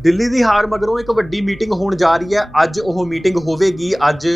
ਦਿੱਲੀ ਦੀ ਹਾਰ ਮਗਰੋਂ ਇੱਕ ਵੱਡੀ ਮੀਟਿੰਗ ਹੋਣ ਜਾ ਰਹੀ ਹੈ। ਅੱਜ ਉਹ ਮੀਟਿੰਗ ਹੋਵੇਗੀ। ਅੱਜ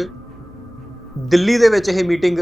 ਦਿੱਲੀ ਦੇ ਵਿੱਚ ਇਹ ਮੀਟਿੰਗ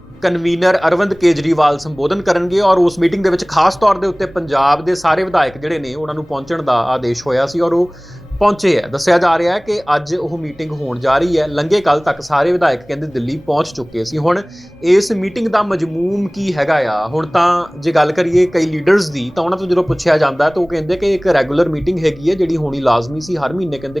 ਕਨਵੀਨਰ ਅਰਵਿੰਦ ਕੇਜਰੀਵਾਲ ਸੰਬੋਧਨ ਕਰਨਗੇ ਔਰ ਉਸ ਮੀਟਿੰਗ ਦੇ ਵਿੱਚ ਖਾਸ ਤੌਰ ਦੇ ਉੱਤੇ ਪੰਜਾਬ ਦੇ ਸਾਰੇ ਵਿਧਾਇਕ ਜਿਹੜੇ ਨੇ ਉਹਨਾਂ ਨੂੰ ਪਹੁੰਚਣ ਦਾ ਆਦੇਸ਼ ਹੋਇਆ ਸੀ ਔਰ ਉਹ ਪਹੁੰਚੇ ਹੈ। ਦੱਸਿਆ ਜਾ ਰਿਹਾ ਹੈ ਕਿ ਅੱਜ ਉਹ ਮੀਟਿੰਗ ਹੋਣ ਜਾ ਰਹੀ ਹੈ। ਲੰਘੇ ਕੱਲ ਤੱਕ ਸਾਰੇ ਵਿਧਾਇਕ ਕਹਿੰਦੇ ਦਿੱਲੀ ਪਹੁੰਚ ਚੁੱਕੇ ਸੀ। ਹੁਣ ਇਸ ਮੀਟਿੰਗ ਦਾ ਮਜਮੂਮ ਕੀ ਹੈਗਾ ਆ? ਹੁਣ ਤਾਂ ਜੇ ਗੱਲ ਕਰੀਏ ਕਈ ਲੀਡਰਸ ਦੀ, ਤਾਂ ਉਹਨਾਂ ਤੋਂ ਜਦੋਂ ਪੁੱਛਿਆ ਜਾਂਦਾ ਤਾਂ ਉਹ ਕਹਿੰਦੇ ਕਿ ਇੱਕ ਰੈਗੂਲਰ ਮੀਟਿੰਗ ਹੈਗੀ ਹੈ ਜਿਹੜੀ ਹੋਣੀ ਲਾਜ਼ਮੀ ਸੀ। ਹਰ ਮਹੀਨੇ ਕਹਿੰਦੇ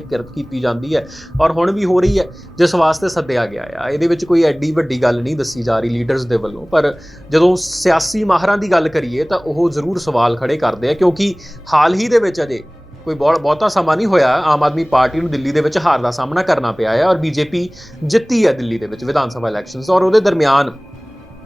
ਕਿਰਤ ਕੀਤੀ ਜਾਂਦੀ ਹੈ ਔਰ ਹੁਣ ਵੀ ਹੋ ਰਹੀ ਹੈ। ਜਿਸ ਵਾਸਤੇ ਸੱਦਿਆ ਗਿਆ ਆ। ਇਹਦੇ ਵਿੱਚ ਕੋਈ ਐਡੀ ਵੱਡੀ ਗੱਲ ਨਹੀਂ ਦੱਸੀ ਜਾ ਰਹੀ ਲੀਡਰਸ ਦੇ ਵੱਲੋਂ। ਪਰ ਜਦੋਂ ਸਿਆਸੀ ਮਾਹਰਾਂ ਦੀ ਗੱਲ ਕਰੀਏ ਤਾਂ ਉਹ ਜ਼ਰੂਰ ਸਵਾਲ ਖੜੇ ਕਰਦੇ ਆ, ਕਿਉਂਕਿ ਹਾਲ ਹੀ ਦੇ ਵਿੱਚ ਅਜੇ ਕੋਈ ਬਹੁਤ ਬਹੁਤਾ ਸਮਾਂ ਨਹੀਂ ਹੋਇਆ, ਆਮ ਆਦਮੀ ਪਾਰਟੀ ਨੂੰ ਦਿੱਲੀ ਦੇ ਵਿੱਚ ਹਾਰ ਦਾ ਸਾਹਮਣਾ ਕਰਨਾ ਪਿਆ ਹੈ ਔਰ ਬੀਜੇਪੀ ਜਿੱਤੀ ਹੈ ਦਿੱਲੀ ਦੇ ਵਿੱਚ ਵਿਧਾਨ ਸਭਾ ਇਲੈਕਸ਼ਨਸ ਔਰ ਉਹਦੇ ਦਰਮਿਆਨ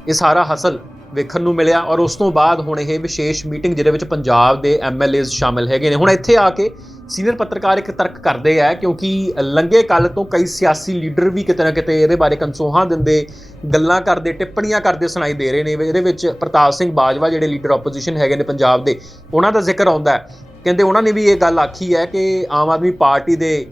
ਇਹ ਸਾਰਾ ਹਸਲ ਵੇਖਣ ਨੂੰ ਮਿਲਿਆ ਔਰ ਉਸ ਤੋਂ ਬਾਅਦ ਹੁਣ ਇਹ ਵਿਸ਼ੇਸ਼ ਮੀਟਿੰਗ ਜਿਹਦੇ ਵਿੱਚ ਪੰਜਾਬ ਦੇ ਐਮਐਲਏਜ਼ ਸ਼ਾਮਿਲ ਹੈਗੇ ਨੇ। ਹੁਣ ਇੱਥੇ ਆ ਕੇ ਸੀਨੀਅਰ ਪੱਤਰਕਾਰ ਇੱਕ ਤਰਕ ਕਰਦੇ ਆ ਕਿਉਂਕਿ ਲੰਗੇ ਕੱਲ ਤੋਂ ਕਈ ਸਿਆਸੀ ਲੀਡਰ ਵੀ ਕਿਤੇ ਨਾ ਕਿਤੇ ਇਹਦੇ ਬਾਰੇ ਕਨਸੋਹਾਂ ਦਿੰਦੇ, ਗੱਲਾਂ ਕਰਦੇ, ਟਿੱਪਣੀਆਂ ਕਰਦੇ ਸੁਣਾਈ ਦੇ ਰਹੇ ਨੇ। ਇਹਦੇ ਵਿੱਚ ਪ੍ਰਤਾਪ ਸਿੰਘ ਬਾਜਵਾ ਜਿਹੜੇ ਲੀਡਰ ਆਪੋਜੀਸ਼ਨ ਹੈਗੇ ਨੇ ਪੰਜਾਬ ਦੇ, ਉਹਨਾਂ ਦਾ ਜ਼ਿਕਰ ਆਉਂਦਾ ਹੈ। ਕਹਿੰਦੇ ਉਹਨਾਂ ਨੇ ਵੀ ਇਹ ਗੱਲ ਆਖੀ ਹੈ ਕਿ ਆਮ ਆਦਮੀ ਪਾਰਟੀ ਦੇ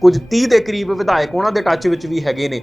ਕੁਝ 30 ਦੇ ਕਰੀਬ ਵਿਧਾਇਕ ਉਹਨਾਂ ਦੇ ਟੱਚ ਵਿੱਚ ਵੀ ਹੈਗੇ ਨੇ।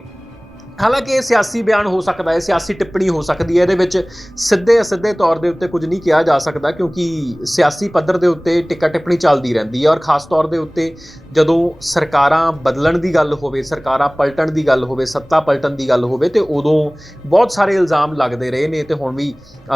ਹਾਲਾਂਕਿ ਇਹ ਸਿਆਸੀ ਬਿਆਨ ਹੋ ਸਕਦਾ ਹੈ, ਸਿਆਸੀ ਟਿੱਪਣੀ ਹੋ ਸਕਦੀ ਹੈ। ਇਹਦੇ ਵਿੱਚ ਸਿੱਧੇ ਅਸਿੱਧੇ ਤੌਰ ਦੇ ਉੱਤੇ ਕੁਝ ਨਹੀਂ ਕਿਹਾ ਜਾ ਸਕਦਾ ਕਿਉਂਕਿ ਸਿਆਸੀ ਪੱਧਰ ਦੇ ਉੱਤੇ ਟਿੱਕਾ ਟਿੱਪਣੀ ਚੱਲਦੀ ਰਹਿੰਦੀ ਹੈ ਔਰ ਖਾਸ ਤੌਰ ਦੇ ਉੱਤੇ ਜਦੋਂ ਸਰਕਾਰਾਂ ਬਦਲਣ ਦੀ ਗੱਲ ਹੋਵੇ, ਸਰਕਾਰਾਂ ਪਲਟਣ ਦੀ ਗੱਲ ਹੋਵੇ, ਸੱਤਾ ਪਲਟਣ ਦੀ ਗੱਲ ਹੋਵੇ ਤੇ ਉਦੋਂ ਬਹੁਤ ਸਾਰੇ ਇਲਜ਼ਾਮ ਲੱਗਦੇ ਰਹੇ ਨੇ ਤੇ ਹੁਣ ਵੀ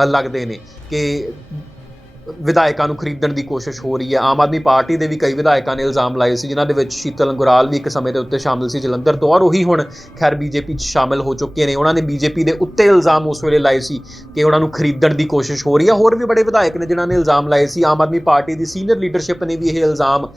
ਲੱਗਦੇ ਨੇ ਕਿ ਵਿਧਾਇਕਾਂ ਨੂੰ ਖਰੀਦਣ ਦੀ ਕੋਸ਼ਿਸ਼ ਹੋ ਰਹੀ ਹੈ। ਆਮ ਆਦਮੀ ਪਾਰਟੀ ਦੇ ਵੀ ਕਈ ਵਿਧਾਇਕਾਂ ਨੇ ਇਲਜ਼ਾਮ ਲਾਏ ਸੀ, ਜਿਨ੍ਹਾਂ ਦੇ ਵਿੱਚ ਸ਼ੀਤਲ ਅੰਗੁਰਾਲ ਵੀ ਇੱਕ ਸਮੇਂ ਦੇ ਉੱਤੇ ਸ਼ਾਮਿਲ ਸੀ। ਜਲੰਧਰ ਤੋਂ ਔਰ ਉਹੀ ਹੁਣ ਖੈਰ ਬੀਜੇਪੀ 'ਚ ਸ਼ਾਮਿਲ ਹੋ ਚੁੱਕੇ ਨੇ। ਉਹਨਾਂ ਨੇ ਬੀਜੇਪੀ ਦੇ ਉੱਤੇ ਇਲਜ਼ਾਮ ਉਸ ਵੇਲੇ ਲਾਏ ਸੀ ਕਿ ਉਹਨਾਂ ਨੂੰ ਖਰੀਦਣ ਦੀ ਕੋਸ਼ਿਸ਼ ਹੋ ਰਹੀ ਹੈ। ਹੋਰ ਵੀ ਬੜੇ ਵਿਧਾਇਕ ਨੇ ਜਿਨ੍ਹਾਂ ਨੇ ਇਲਜ਼ਾਮ ਲਾਏ ਸੀ। ਆਮ ਆਦਮੀ ਪਾਰਟੀ ਦੀ ਸੀਨੀਅਰ ਲੀਡਰਸ਼ਿਪ ਨੇ ਵੀ ਇਹ ਇਲਜ਼ਾਮ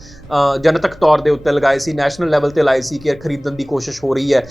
ਜਨਤਕ ਤੌਰ ਦੇ ਉੱਤੇ ਲਗਾਏ ਸੀ। ਨੈਸ਼ਨਲ ਲੈਵਲ ਤੇ ਲਾਏ ਸੀ ਕਿ ਖਰੀਦਣ ਦੀ ਕੋਸ਼ਿਸ਼ ਹੋ ਰਹੀ ਹੈ।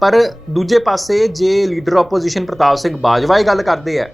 ਪਰ ਦੂਜੇ ਪਾਸੇ ਜੇ ਲੀਡਰ ਆਪੋਜੀਸ਼ਨ ਪ੍ਰਤਾਪ ਸਿੰਘ ਬਾਜਵਾ ਇਹ ਗੱਲ ਕਰਦੇ ਆ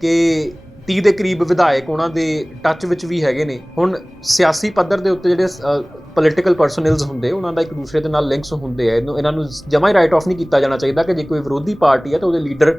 ਕਿ 30 ਦੇ ਕਰੀਬ ਵਿਧਾਇਕ ਉਹਨਾਂ ਦੇ ਟੱਚ ਵਿੱਚ ਵੀ ਹੈਗੇ ਨੇ। ਹੁਣ ਸਿਆਸੀ ਪੱਧਰ ਦੇ ਉੱਤੇ ਜਿਹੜੇ ਪੋਲੀਟੀਕਲ ਪਰਸਨਲਸ ਹੁੰਦੇ, ਉਹਨਾਂ ਦਾ ਇੱਕ ਦੂਸਰੇ ਦੇ ਨਾਲ ਲਿੰਕਸ ਹੁੰਦੇ ਆ। ਇਹਨੂੰ, ਇਹਨਾਂ ਨੂੰ ਜਮਾ ਹੀ ਰਾਈਟ ਆਫ ਨਹੀਂ ਕੀਤਾ ਜਾਣਾ ਚਾਹੀਦਾ ਕਿ ਜੇ ਕੋਈ ਵਿਰੋਧੀ ਪਾਰਟੀ ਹੈ ਤਾਂ ਉਹਦੇ ਲੀਡਰ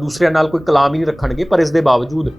ਦੂਸਰਿਆਂ ਨਾਲ ਕੋਈ ਕਲਾਮ ਹੀ ਨਹੀਂ ਰੱਖਣਗੇ। ਪਰ ਇਸ ਦੇ ਬਾਵਜੂਦ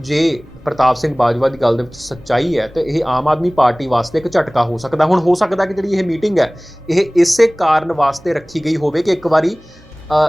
ਜੇ ਪ੍ਰਤਾਪ ਸਿੰਘ ਬਾਜਵਾ ਦੀ ਗੱਲ ਦੇ ਵਿੱਚ ਸੱਚਾਈ ਹੈ ਤੇ ਇਹ ਆਮ ਆਦਮੀ ਪਾਰਟੀ ਵਾਸਤੇ ਇੱਕ ਝਟਕਾ ਹੋ ਸਕਦਾ। ਹੁਣ ਹੋ ਸਕਦਾ ਕਿ ਜਿਹੜੀ ਇਹ ਮੀਟਿੰਗ ਹੈ, ਇਹ ਇਸੇ ਕਾਰਨ ਵਾਸਤੇ ਰੱਖੀ ਗਈ ਹੋਵੇ ਕਿ ਇੱਕ ਵਾਰੀ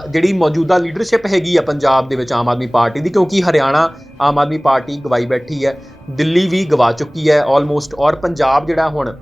ਜਿਹੜੀ ਮੌਜੂਦਾ ਲੀਡਰਸ਼ਿਪ ਹੈਗੀ ਆ ਪੰਜਾਬ ਦੇ ਵਿੱਚ ਆਮ ਆਦਮੀ ਪਾਰਟੀ ਦੀ, ਕਿਉਂਕਿ ਹਰਿਆਣਾ ਆਮ ਆਦਮੀ ਪਾਰਟੀ ਗਵਾਈ ਬੈਠੀ ਹੈ, ਦਿੱਲੀ ਵੀ ਗਵਾ ਚੁੱਕੀ ਹੈ ਆਲਮੋਸਟ ਔਰ ਪੰਜਾਬ ਜਿਹੜਾ ਹੁਣ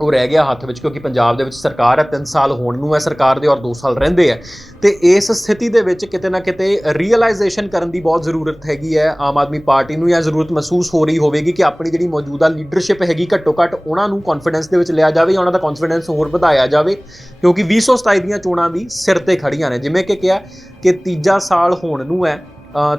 ਉਹ ਰਹਿ ਗਿਆ ਹੱਥ ਵਿੱਚ ਕਿਉਂਕਿ ਪੰਜਾਬ ਦੇ ਵਿੱਚ ਸਰਕਾਰ ਹੈ 3 ਸਾਲ ਹੋਣ ਨੂੰ ਹੈ ਸਰਕਾਰ ਦੇ ਔਰ 2 ਸਾਲ ਰਹਿੰਦੇ ਆ ਤੇ ਇਸ ਸਥਿਤੀ ਦੇ ਵਿੱਚ ਕਿਤੇ ਨਾ ਕਿਤੇ ਰੀਅਲਾਈਜੇਸ਼ਨ ਕਰਨ ਦੀ ਬਹੁਤ ਜ਼ਰੂਰਤ ਹੈਗੀ ਹੈ। ਆਮ ਆਦਮੀ ਪਾਰਟੀ ਨੂੰ ਜਾਂ ਜ਼ਰੂਰਤ ਮਹਿਸੂਸ ਹੋ ਰਹੀ ਹੋਵੇਗੀ ਕਿ ਆਪਣੀ ਜਿਹੜੀ ਮੌਜੂਦਾ ਲੀਡਰਸ਼ਿਪ ਹੈਗੀ ਘੱਟੋ ਘੱਟ ਉਹਨਾਂ ਨੂੰ ਕੌਨਫੀਡੈਂਸ ਦੇ ਵਿੱਚ ਲਿਆ ਜਾਵੇ ਜਾਂ ਉਹਨਾਂ ਦਾ ਕੌਨਫੀਡੈਂਸ ਹੋਰ ਵਧਾਇਆ ਜਾਵੇ। ਕਿਉਂਕਿ 2027 ਦੀਆਂ ਚੋਣਾਂ ਵੀ ਸਿਰ ਤੇ ਖੜੀਆਂ ਨੇ। ਜਿਵੇਂ ਕਿ ਕਿਹਾ ਕਿ ਤੀਜਾ ਸਾਲ ਹੋਣ ਨੂੰ ਹੈ।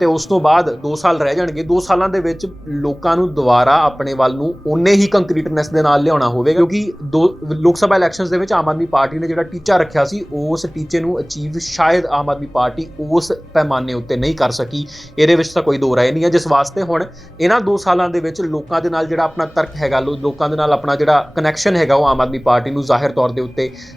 ਤੇ ਉਸ ਤੋਂ ਬਾਅਦ 2 ਸਾਲ ਰਹਿ ਜਾਣਗੇ। 2 ਸਾਲਾਂ ਦੇ ਵਿੱਚ ਲੋਕਾਂ ਨੂੰ ਦੁਬਾਰਾ ਆਪਣੇ ਵੱਲ ਨੂੰ ਓਨੇ ਹੀ ਕੰਕਰੀਟਨੈਸ ਦੇ ਨਾਲ ਲਿਆਉਣਾ ਹੋਵੇਗਾ ਕਿਉਂਕਿ ਦੋ ਲੋਕ ਸਭਾ ਇਲੈਕਸ਼ਨਸ ਦੇ ਵਿੱਚ ਆਮ ਆਦਮੀ ਪਾਰਟੀ ਨੇ ਜਿਹੜਾ ਟੀਚਾ ਰੱਖਿਆ ਸੀ, ਉਸ ਟੀਚੇ ਨੂੰ ਅਚੀਵ ਸ਼ਾਇਦ ਆਮ ਆਦਮੀ ਪਾਰਟੀ ਉਸ ਪੈਮਾਨੇ ਉੱਤੇ ਨਹੀਂ ਕਰ ਸਕੀ। ਇਹਦੇ ਵਿੱਚ ਤਾਂ ਕੋਈ ਦੋ ਰਾਏ ਨਹੀਂ ਹੈ। ਜਿਸ ਵਾਸਤੇ ਹੁਣ ਇਹਨਾਂ 2 ਸਾਲਾਂ ਦੇ ਵਿੱਚ ਲੋਕਾਂ ਦੇ ਨਾਲ ਜਿਹੜਾ ਆਪਣਾ ਤਰਕ ਹੈਗਾ, ਲੋ- ਲੋਕਾਂ ਦੇ ਨਾਲ ਆਪਣਾ ਜਿਹੜਾ ਕਨੈਕਸ਼ਨ ਹੈਗਾ, ਉਹ ਆਮ ਆਦਮੀ ਪਾਰਟੀ ਨੂੰ ਜ਼ਾਹਿਰ ਤੌਰ ਦੇ ਉੱਤੇ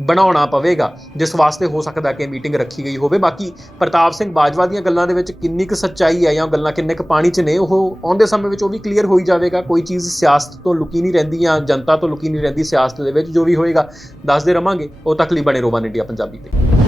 ਬਣਾਉਣਾ ਪਵੇਗਾ। ਜਿਸ ਵਾਸਤੇ ਹੋ ਸਕਦਾ ਕਿ ਮੀਟਿੰਗ ਰੱਖੀ ਗਈ ਹੋਵੇ। ਬਾਕੀ ਪ੍ਰਤਾਪ ਸਿੰਘ ਬਾਜਵਾ ਦੀਆਂ ਗੱਲਾਂ ਦੇ ਵਿੱਚ ਕਿੰਨੀ ਕਿੰਨੀ ਕੁ ਸੱਚਾਈ ਹੈ ਜਾਂ ਗੱਲਾਂ ਕਿੰਨੇ ਕੁ ਪਾਣੀ 'ਚ ਨੇ, ਉਹ ਆਉਂਦੇ ਸਮੇਂ ਵਿੱਚ ਉਹ ਵੀ ਕਲੀਅਰ ਹੋਈ ਜਾਵੇਗਾ। ਕੋਈ ਚੀਜ਼ ਸਿਆਸਤ ਤੋਂ ਲੁਕੀ ਨਹੀਂ ਰਹਿੰਦੀ ਜਾਂ ਜਨਤਾ ਤੋਂ ਲੁਕੀ ਨਹੀਂ ਰਹਿੰਦੀ ਸਿਆਸਤ ਦੇ ਵਿੱਚ, ਜੋ ਵੀ ਹੋਏਗਾ, ਦੱਸਦੇ ਰਵਾਂਗੇ। ਉਹ ਤੱਕ ਲਈ ਬਣੇ ਰੋਬਨ ਇੰਡੀਆ ਪੰਜਾਬੀ ਤੇ।